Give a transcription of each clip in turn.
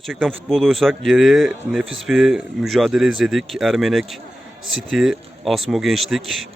Gerçekten futbol oysak geriye nefis bir mücadele izledik. Ermenek City, Asmo Gençlik.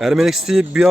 Ermenek City bir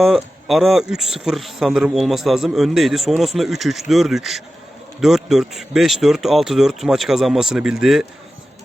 ara 3-0 sanırım olması lazım. Öndeydi. Sonrasında 3-3, 4-3, 4-4, 5-4, 6-4 maç kazanmasını bildi.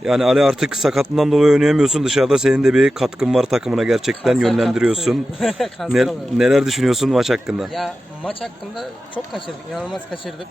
Yani Ali artık sakatlığından dolayı oynayamıyorsun. Dışarıda senin de bir katkın var takımına gerçekten Kanser yönlendiriyorsun. kaptı. Kanser Ne- oluyor. neler düşünüyorsun maç hakkında? Ya maç hakkında çok kaçırdık. inanılmaz kaçırdık.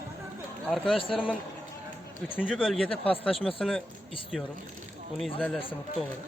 Arkadaşlarımın 3. bölgede paslaşmasını istiyorum. Bunu izlerlerse mutlu olurum.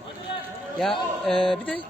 Ya e, bir de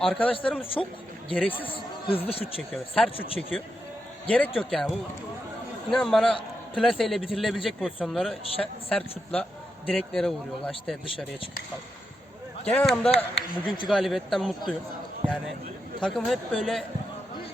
arkadaşlarımız çok gereksiz hızlı şut çekiyor. Sert şut çekiyor. Gerek yok yani. Bu inan bana plaseyle bitirilebilecek pozisyonları sert şutla direklere vuruyorlar. işte dışarıya çıkıyor falan. Genel anlamda bugünkü galibiyetten mutluyum. Yani takım hep böyle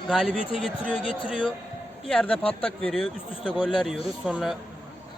galibiyete getiriyor, getiriyor. Bir yerde patlak veriyor, üst üste goller yiyoruz. Sonra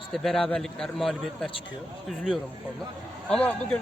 işte beraberlikler, mağlubiyetler çıkıyor. Üzülüyorum bu konuda. Ama bugün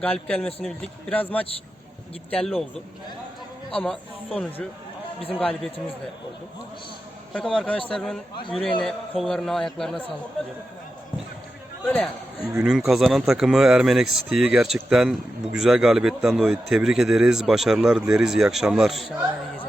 galip gelmesini bildik. Biraz maç gitgelli oldu. Ama sonucu bizim galibiyetimizle oldu. Takım arkadaşlarımın yüreğine, kollarına, ayaklarına sağlık diliyorum. Böyle yani. Günün kazanan takımı Ermenek City'yi gerçekten bu güzel galibiyetten dolayı tebrik ederiz. Başarılar dileriz. İyi akşamlar. İyi